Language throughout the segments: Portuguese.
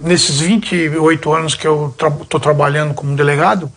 nesses 28 anos que eu estou tra trabalhando como delegado,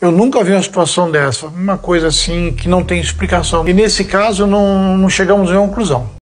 eu nunca vi uma situação dessa, uma coisa assim que não tem explicação. E nesse caso não, não chegamos a uma conclusão.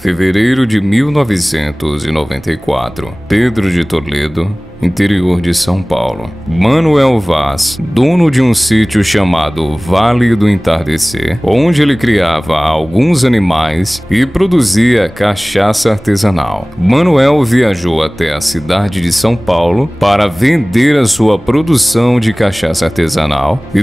Fevereiro de 1994, Pedro de Toledo, interior de São Paulo. Manuel Vaz, dono de um sítio chamado Vale do Entardecer, onde ele criava alguns animais e produzia cachaça artesanal. Manuel viajou até a cidade de São Paulo para vender a sua produção de cachaça artesanal e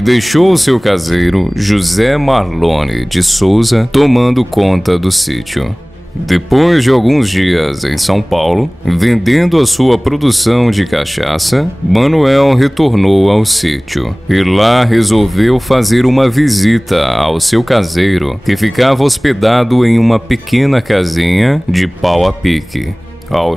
deixou o seu caseiro José Marlone de Souza tomando conta do sítio. Depois de alguns dias em São Paulo, vendendo a sua produção de cachaça, Manuel retornou ao sítio e lá resolveu fazer uma visita ao seu caseiro, que ficava hospedado em uma pequena casinha de pau a pique. Ao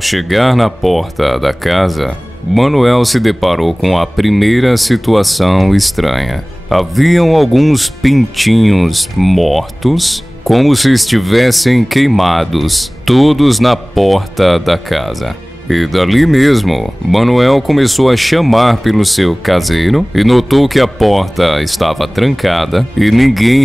chegar na porta da casa, Manuel se deparou com a primeira situação estranha. Haviam alguns pintinhos mortos como se estivessem queimados, todos na porta da casa. E dali mesmo, Manuel começou a chamar pelo seu caseiro e notou que a porta estava trancada e ninguém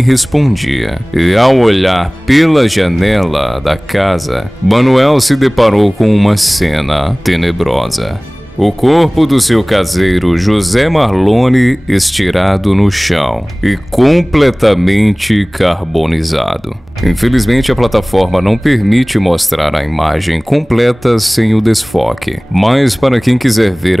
respondia. E ao olhar pela janela da casa, Manuel se deparou com uma cena tenebrosa o corpo do seu caseiro José Marlone estirado no chão e completamente carbonizado. Infelizmente, a plataforma não permite mostrar a imagem completa sem o desfoque, mas para quem quiser ver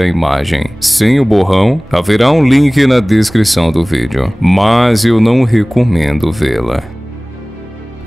a imagem sem o borrão, haverá um link na descrição do vídeo, mas eu não recomendo vê-la.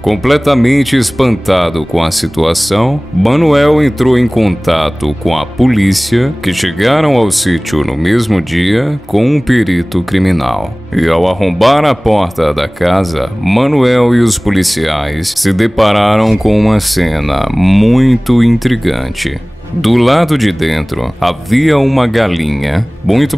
Completamente espantado com a situação, Manuel entrou em contato com a polícia, que chegaram ao sítio no mesmo dia com um perito criminal. E ao arrombar a porta da casa, Manuel e os policiais se depararam com uma cena muito intrigante. Do lado de dentro havia uma galinha, muito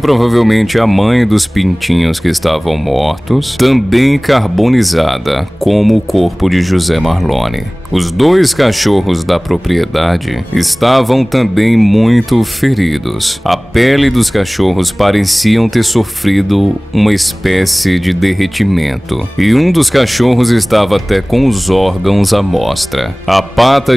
provavelmente a mãe dos pintinhos que estavam mortos, também carbonizada, como o corpo de José Marlone. Os dois cachorros da propriedade estavam também muito feridos. A pele dos cachorros pareciam ter sofrido uma espécie de derretimento, e um dos cachorros estava até com os órgãos à mostra. A pata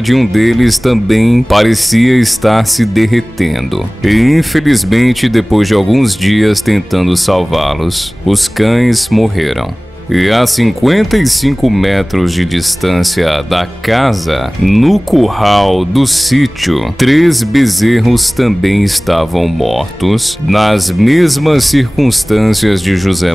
de um deles também parecia estar se derretendo. E infelizmente, depois de alguns dias tentando salvá-los, os cães morreram. E a 55 metros de distância da casa, no curral do sítio, três bezerros também estavam mortos, nas mesmas circunstâncias de José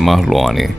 Marlone.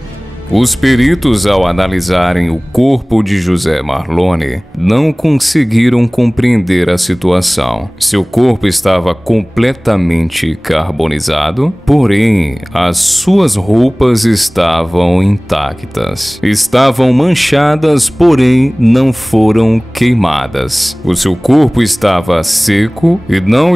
Os peritos, ao analisarem o corpo de José Marlone, não conseguiram compreender a situação. Seu corpo estava completamente carbonizado, porém as suas roupas estavam intactas. Estavam manchadas, porém não foram queimadas. O seu corpo estava seco e não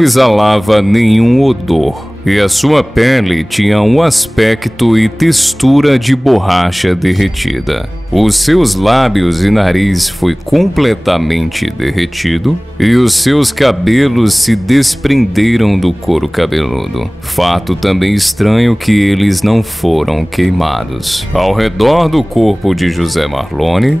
exalava nenhum odor e a sua pele tinha um aspecto e textura de borracha derretida. Os seus lábios e nariz foi completamente derretido e os seus cabelos se desprenderam do couro cabeludo. Fato também estranho que eles não foram queimados. Ao redor do corpo de José Marlone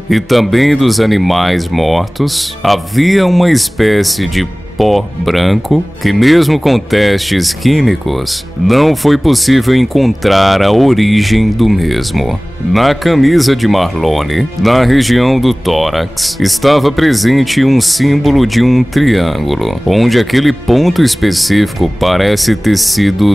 e também dos animais mortos havia uma espécie de pó branco que, mesmo com testes químicos, não foi possível encontrar a origem do mesmo. Na camisa de Marlone, na região do tórax, estava presente um símbolo de um triângulo, onde aquele ponto específico parece ter sido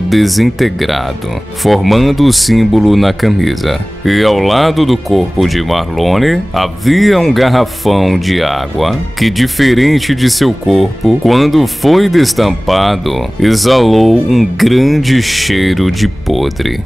desintegrado, formando o símbolo na camisa. E ao lado do corpo de Marlone havia um garrafão de água que, diferente de seu corpo, quando foi destampado, exalou um grande cheiro de podre.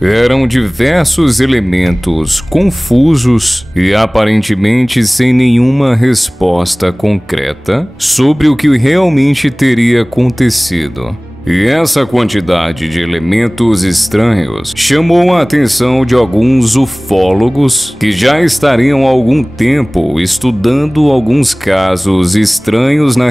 Eram diversos elementos confusos e aparentemente sem nenhuma resposta concreta sobre o que realmente teria acontecido. E essa quantidade de elementos estranhos chamou a atenção de alguns ufólogos que já estariam há algum tempo estudando alguns casos estranhos na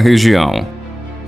região.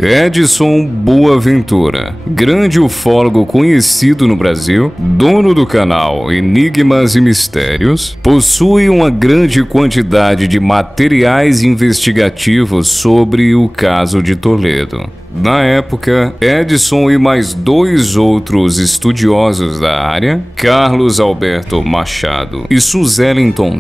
Edson Boaventura, grande ufólogo conhecido no Brasil, dono do canal Enigmas e Mistérios, possui uma grande quantidade de materiais investigativos sobre o caso de Toledo. Na época, Edison e mais dois outros estudiosos da área, Carlos Alberto Machado e Suzelinton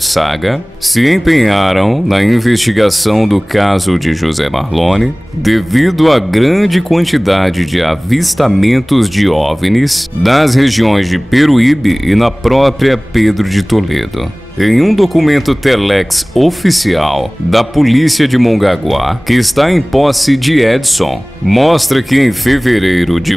Saga, se empenharam na investigação do caso de José Marlone devido à grande quantidade de avistamentos de OVNIs nas regiões de Peruíbe e na própria Pedro de Toledo. Em um documento Telex oficial da Polícia de Mongaguá, que está em posse de Edson, mostra que em fevereiro de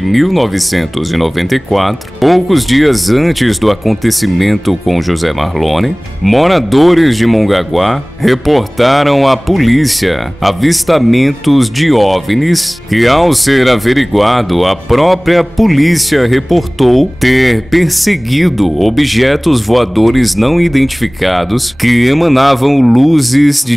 1994, poucos dias antes do acontecimento com José Marlone, moradores de Mongaguá reportaram à polícia avistamentos de OVNIs que, ao ser averiguado, a própria polícia reportou ter perseguido objetos voadores não identificados que emanavam luzes de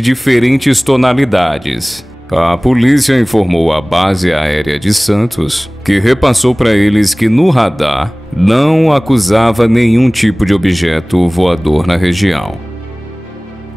diferentes tonalidades. A polícia informou a base aérea de Santos que repassou para eles que no radar não acusava nenhum tipo de objeto voador na região.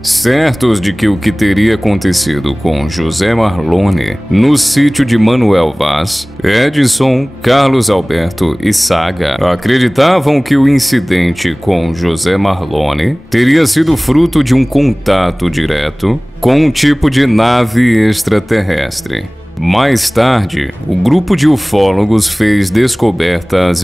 Certos de que o que teria acontecido com José Marlone no sítio de Manuel Vaz, Edson, Carlos Alberto e Saga acreditavam que o incidente com José Marlone teria sido fruto de um contato direto com um tipo de nave extraterrestre. Mais tarde, o grupo de ufólogos fez descobertas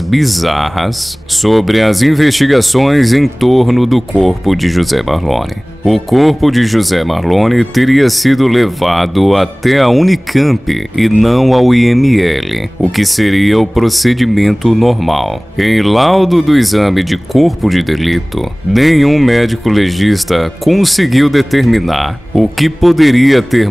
bizarras sobre as investigações em torno do corpo de José Marlone. O corpo de José Marlone teria sido levado até a Unicamp e não ao IML, o que seria o procedimento normal. Em laudo do exame de corpo de delito, nenhum médico legista conseguiu determinar o que poderia ter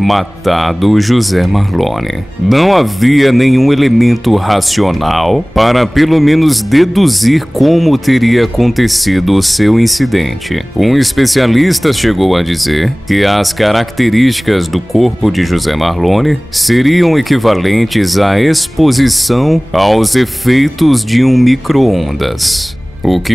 matado José Marlone. Não havia nenhum elemento racional para pelo menos deduzir como teria acontecido o seu incidente. Um especialista chegou a dizer que as características do corpo de José Marlone seriam equivalentes à exposição aos efeitos de um micro-ondas. O que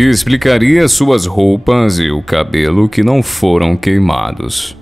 explicaria suas roupas e o cabelo que não foram queimados.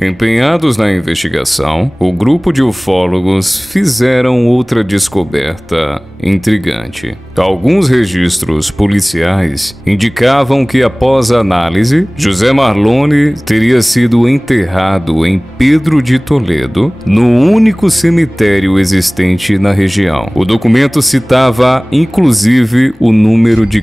Empenhados na investigação, o grupo de ufólogos fizeram outra descoberta intrigante. Alguns registros policiais indicavam que, após a análise, José Marlone teria sido enterrado em Pedro de Toledo, no único cemitério existente na região. O documento citava, inclusive, o número de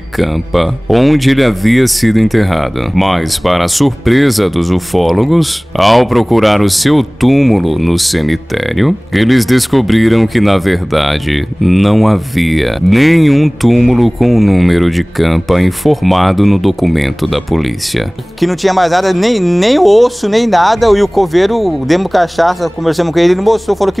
campa onde ele havia sido enterrado. Mas, para surpresa dos ufólogos, ao procurar o seu túmulo no cemitério, eles descobriram que, na verdade, não havia nenhum um túmulo com o número de campa informado no documento da polícia. Que não tinha mais nada, nem, nem osso, nem nada. E o coveiro, demos cachaça, conversamos com ele, ele mostrou, falou que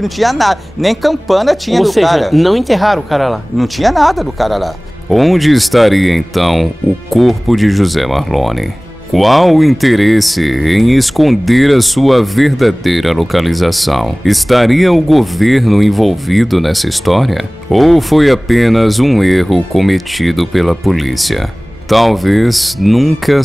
não tinha nada. Nem campana tinha Ou do seja, cara. não enterraram o cara lá. Não tinha nada do cara lá. Onde estaria então o corpo de José Marlone? Qual o interesse em esconder a sua verdadeira localização? Estaria o governo envolvido nessa história? Ou foi apenas um erro cometido pela polícia? Talvez nunca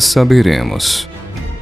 saberemos.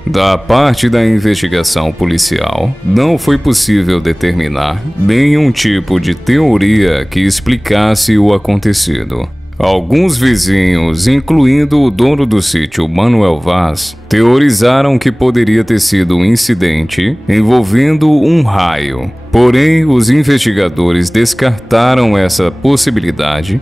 Da parte da investigação policial, não foi possível determinar nenhum tipo de teoria que explicasse o acontecido. Alguns vizinhos, incluindo o dono do sítio Manuel Vaz, teorizaram que poderia ter sido um incidente envolvendo um raio. Porém, os investigadores descartaram essa possibilidade,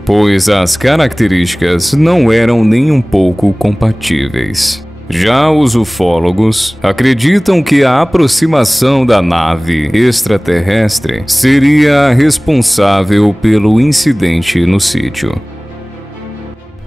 pois as características não eram nem um pouco compatíveis. Já os ufólogos acreditam que a aproximação da nave extraterrestre seria responsável pelo incidente no sítio.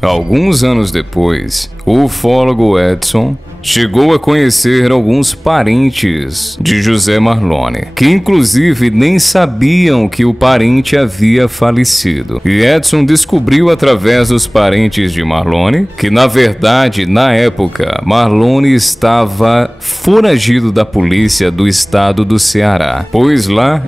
Alguns anos depois, o ufólogo Edson chegou a conhecer alguns parentes de José Marlone, que inclusive nem sabiam que o parente havia falecido. E Edson descobriu através dos parentes de Marlone que, na verdade, na época, Marlone estava foragido da polícia do estado do Ceará, pois lá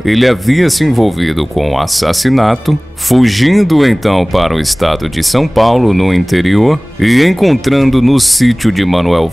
ele havia se envolvido com o assassinato, fugindo então para o estado de São Paulo, no interior, e encontrando no sítio de Manuel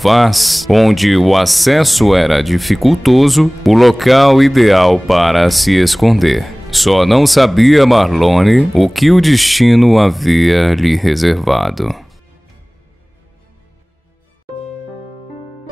Onde o acesso era dificultoso, o local ideal para se esconder. Só não sabia Marlone o que o destino havia lhe reservado.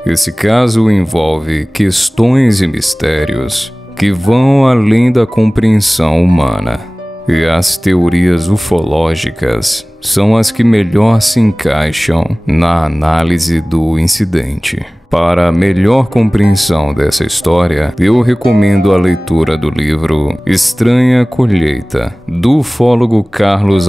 Esse caso envolve questões e mistérios que vão além da compreensão humana. E as teorias ufológicas são as que melhor se encaixam na análise do incidente. Para melhor compreensão dessa história, eu recomendo a leitura do livro Estranha Colheita, do ufólogo Carlos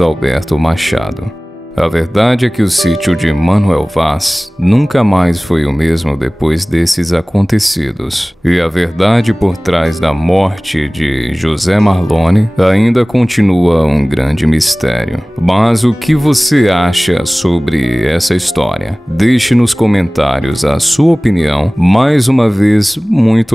Alberto Machado. A verdade é que o sítio de Manuel Vaz nunca mais foi o mesmo depois desses acontecidos. E a verdade por trás da morte de José Marlone ainda continua um grande mistério. Mas o que você acha sobre essa história? Deixe nos comentários a sua opinião. Mais uma vez, muito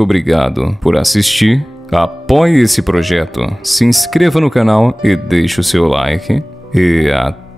obrigado por assistir. Apoie esse projeto, se inscreva no canal e deixe o seu like. E até